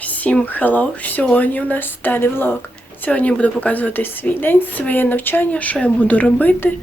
Всім хелло! Сьогодні у нас стаді влог. Сьогодні я буду показувати свій день, своє навчання, що я буду робити.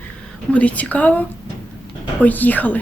Буде цікаво. Поїхали!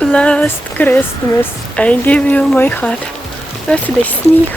Last Christmas I give you my heart. У нас іде сніг.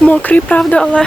Мокрий, правда, але.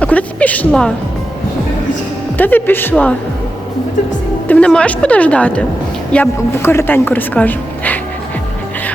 А куди ти пішла? Куди ти пішла? Ти мене можеш подождати? Я коротенько розкажу.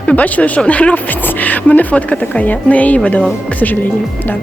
Ви бачили, що вона робить? У мене фотка така є. Ну я її видалила, к сожалению. Да.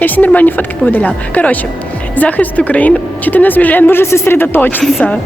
Я всі нормальні фотки повидаляла. Коротше, захист України. Чи ти не зміж? Я не можу сосредоточитися.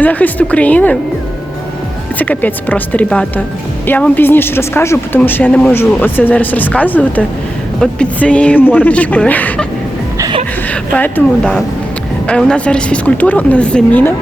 Захист України. Це капець просто, ребята. Я вам пізніше розкажу, тому що я не можу оце зараз розказувати от під цією мордочкою. Поэтому, да. Е, У нас зараз фізкультура, у нас заміна.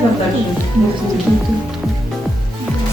Там далі.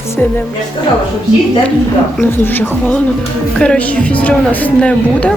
Сидимо. Я ж сказала, що всі йдуть туди. У нас дуже холодно. Коротше, фізри у нас не буде,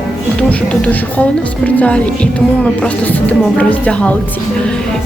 що тут дуже холодно в спортзалі, і тому ми просто сидимо в роздягалці.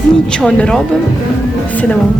Нічого не робимо. Сидимо.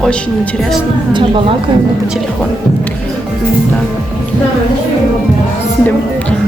Очень интересно. Тим балакаємо по телефону.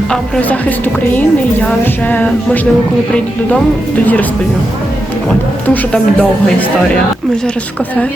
А про захист України я вже, можливо, коли прийду додому, тоді розповім. От. Тому що там довга історія. Ми зараз в кафе.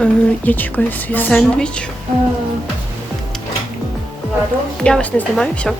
Е, Я чекаю свій сендвіч. Я вас не знімаю, все.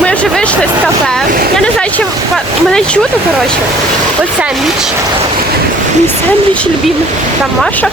Ми вже вийшли з кафе. Я не знаю, чи ва- мене чути, коротше. От сендвіч. Мій сендвіч любимий. Там Маша.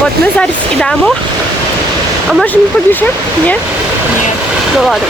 От ми зараз йдемо. А може ми побіжимо? Ні? Ні. Ну ладно.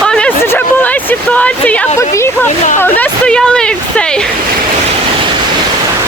А у нас вже була ситуація, я побігла, а у нас стояли як цей.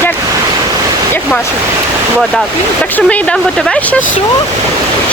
Як, як Маша. Вот, так. Так що ми йдемо в ОТВ ще. Що?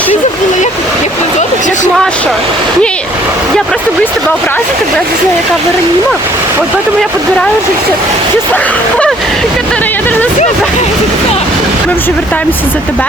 Що це було? Як, як Як Маша. Ні, я просто боюсь тебе образити, бо я не знаю, яка Вероніма. От тому я підбираю вже все числа, які я должна сказати. Ми вже вертаємося за тебе.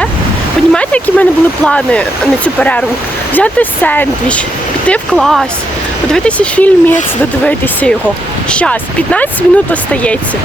Понімаєте, які в мене були плани на цю перерву? Взяти сендвіч, піти в клас, подивитися фільмець, додивитися його. Щас, 15 минут остається.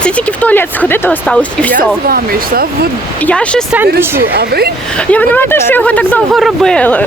Це тільки в туалет сходити осталось і Я все. з вами йшла в Я ще сендвіч. дережу, а ви? Я винувата, що його так довго робили.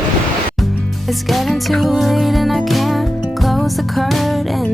It's getting too late and I can't close the curtain.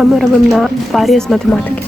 Що ми робимо на парі з математики?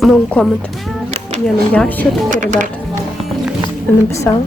No comment. Ні, ну я все-таки, ребята, я написала.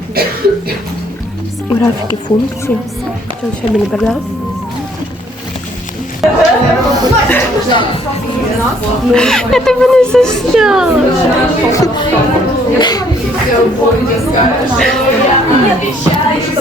Графіки функції. Це все біліберда. Я тебе не засняла.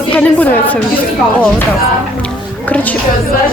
Я не буду це. О, так. Коротше,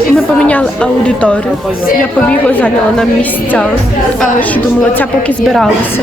ми поміняли аудиторію. Я побігла, зайняла нам місця. Але що думала, ця поки збиралася.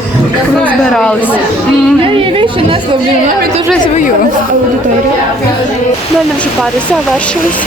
Ми збиралися. Я її більше не зловлю, навіть уже свою. Аудиторію. У мене вже пари завершилися.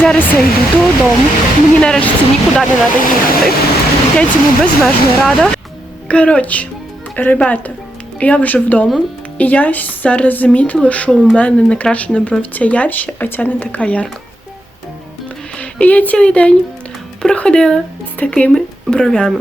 Зараз я йду додому. Мені нарешті нікуди не треба їхати. Я цьому безмежно рада. Коротше, ребята, я вже вдома. І я зараз замітила, що у мене накрашена бровця ярче, а ця не така ярка. І я цілий день проходила з такими бровями.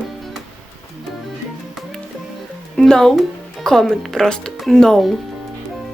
No comment просто. No.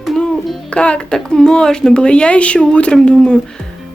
Ну, как так можно было? Я еще утром думаю,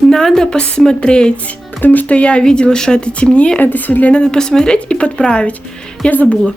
надо посмотреть. Потому что я видела, что это темнее, это светлее. Надо посмотреть и подправить. Я забыла.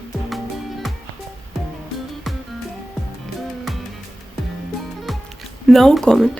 No comment.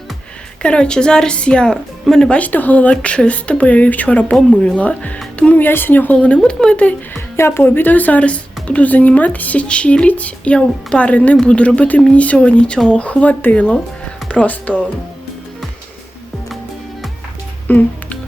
Коротше, зараз я. Мене, бачите, голова чиста, бо я її вчора помила. Тому я сьогодні голову не буду мити. Я пообідаю зараз буду займатися, чилить. Я пари не буду робити. Мені сьогодні цього хватило. Просто.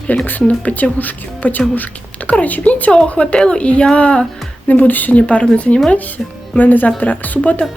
Олександр, потягушки, потягушки. Ну, коротше, мені цього хватило, і я не буду сьогодні парами займатися. У мене завтра субота.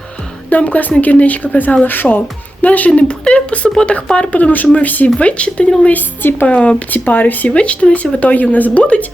Нам класна керівничка казала, що навіть не буде по суботах пар, тому що ми всі вичитались, типа ці пари всі вичиталися, в ітогі в нас будуть.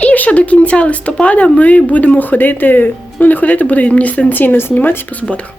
І ще до кінця листопада ми будемо ходити, ну не ходити, будемо дистанційно займатися по суботах.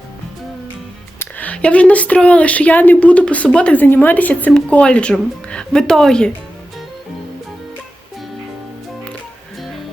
Я вже настроїла, що я не буду по суботах займатися цим коледжем. В ітогі.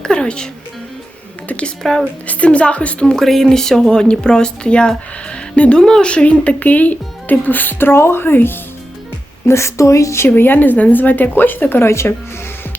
Коротше, такі справи. З цим захистом України сьогодні просто я не думала, що він такий, типу, строгий, настойчивий. Я не знаю, називайте якось то, коротше.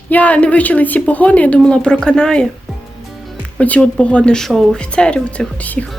Я не вивчила ці погони, я думала про канає. Оці от погони, що у офіцерів, оцих от всіх.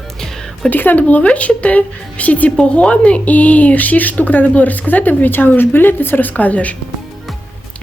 От їх треба було вивчити, всі ці погони, і шість штук треба було розказати, витягуєш білет і це розказуєш.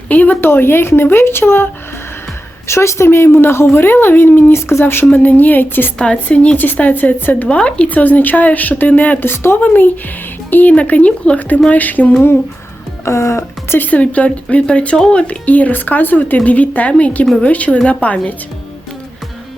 І в то я їх не вивчила. Щось там я йому наговорила, він мені сказав, що в мене не атестація. Не атестація це 2, і це означає, що ти не атестований, і на канікулах ти маєш йому е, це все відпрацьовувати і розказувати дві теми, які ми вивчили на пам'ять.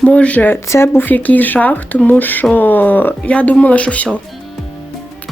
Боже, це був якийсь жах, тому що я думала, що все.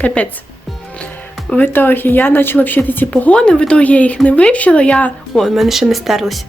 Капець. В итоге я почала вчити ці погони, в итоге я їх не вивчила, я. О, в мене ще не стерлося.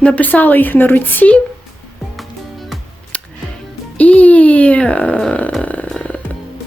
Написала їх на руці. І е,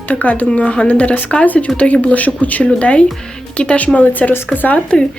така думаю, ага, треба розказувати. В итоге було ще куча людей, які теж мали це розказати.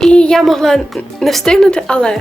І я могла не встигнути, але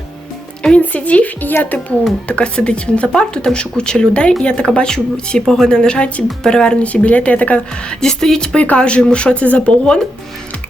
він сидів, і я, типу, така сидить за парту, там ще куча людей, і я така бачу, ці погони лежать, ці перевернуті білети. Я така дістаю, типу, і кажу йому, що це за погон.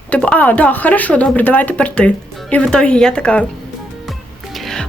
Типу, а, да, хорошо, добре, давай тепер ти. І в итоге я така.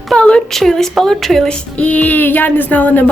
Получилось, получилось. І я не знала на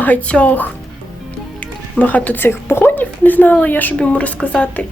багато цих погонів, не знала я, щоб йому розказати.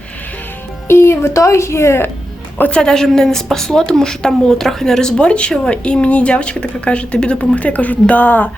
І в итоге оце навіть мене не спасло, тому що там було трохи нерозборчиво, і мені дівчинка така каже, тобі допомогти? Я кажу, да.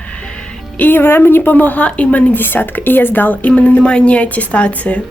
І вона мені допомогла, і в мене десятка. І я здала, і в мене немає ні атестації.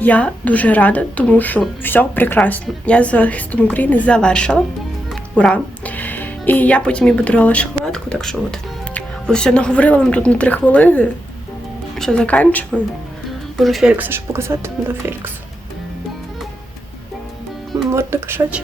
Я дуже рада, тому що все прекрасно. Я з захистом України завершила. Ура! І я потім їй подарувала шоколадку, так що от. Ось все наговорила вам тут на три хвилини. Все, заканчиваємо. Можу Фелікса ще показати до Фелікса. Вот на кошача.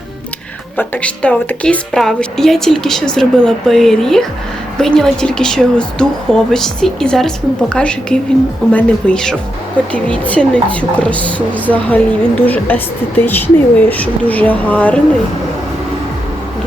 От так що, от такі справи. Я тільки що зробила пиріг, вийняла тільки що його з духовочці, і зараз вам покажу, який він у мене вийшов. Подивіться на цю красу взагалі. Він дуже естетичний вийшов, дуже гарний.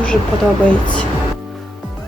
Дуже подобається.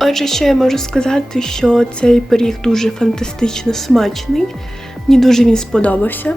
Отже, що я можу сказати, що цей пиріг дуже фантастично смачний. Мені дуже він сподобався.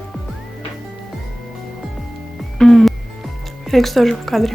Фелікс теж в кадрі.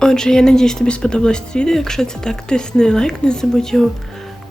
Отже, я надіюсь, тобі сподобалось це відео. Якщо це так, тисни лайк, не забудь його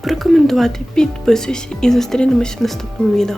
прокоментувати, підписуйся і зустрінемось в наступному відео.